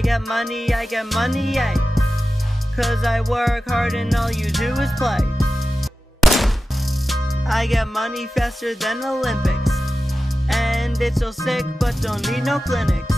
I get money, I get money, yay. Cause I work hard and all you do is play. I get money faster than Olympics. And it's so sick, but don't need no clinics.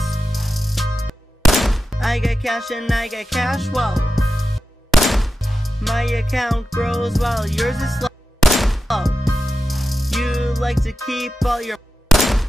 I get cash and I get cash, whoa. My account grows while yours is slow. You like to keep all your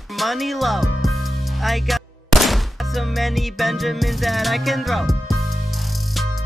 money low. I got so many Benjamins that I can throw.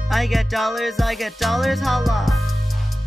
I get dollars, I get dollars, holla.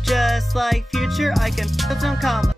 Just like future, I can put some commas.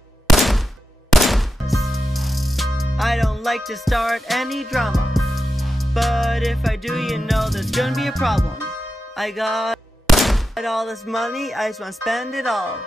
I don't like to start any drama. But if I do, you know there's gonna be a problem. I got all this money, I just wanna spend it all.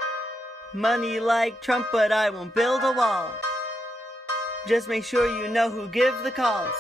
Money like Trump, but I won't build a wall. Just make sure you know who gives the calls.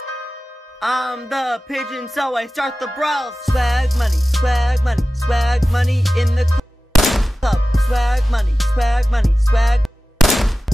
I'm the pigeon, so I start the brawls. Swag money, swag money, swag money in the club. Swag money, swag money, swag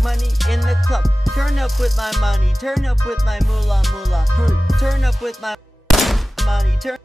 money in the club. Turn up with my money, turn up with my moolah moolah. Hmm. Turn up with my money, turn,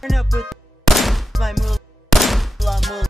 turn up with my moolah moolah.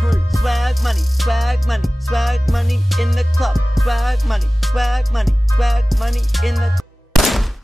Hmm. Swag money, swag money, swag money in the club. Swag money, swag money, swag money in the club.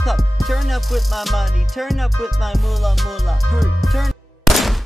Turn up with my money, turn up with my moolah moolah. Turn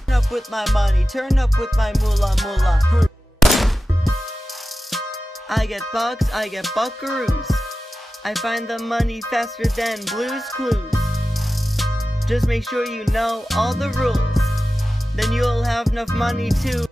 up with my money, turn up with my moolah moolah. I get bucks, I get buckaroos. I find the money faster than Blue's Clues. Just make sure you know all the rules. Then you'll have enough money to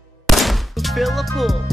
fill a pool.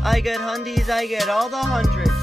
I get hundies, I get all the hundreds.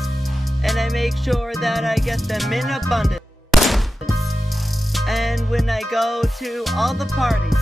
And I make sure that I get them in abundance. And when I go to all the parties,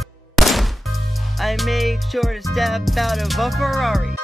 I make sure to step out of a Ferrari.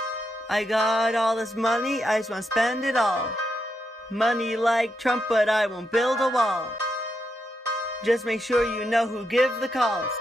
I got all this money, I just want to spend it all. Money like Trump, but I won't build a wall. Just make sure you know who gives the calls.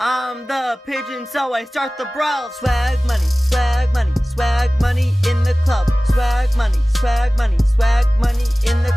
I'm the pigeon, so I start the brawl. Swag money, swag money, swag money in the club. Swag money, swag money, swag money in the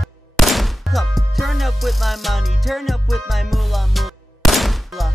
club. Turn up with my money, turn up with my moolah moolah.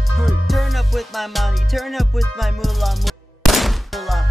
Turn up with my money, turn up with my moolah moolah.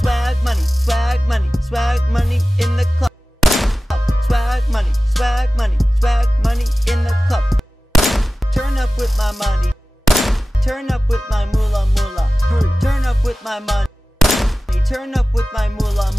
Swag money, swag money, swag money in the club. Swag money, swag money, swag money in the club. Turn up with my money. Turn up with my moolah moolah. Turn up with my money. Turn up with my moolah.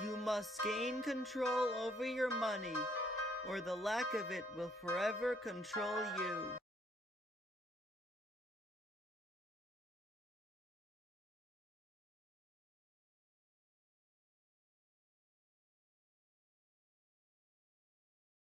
You must gain control over your money, or the lack of it will forever control you.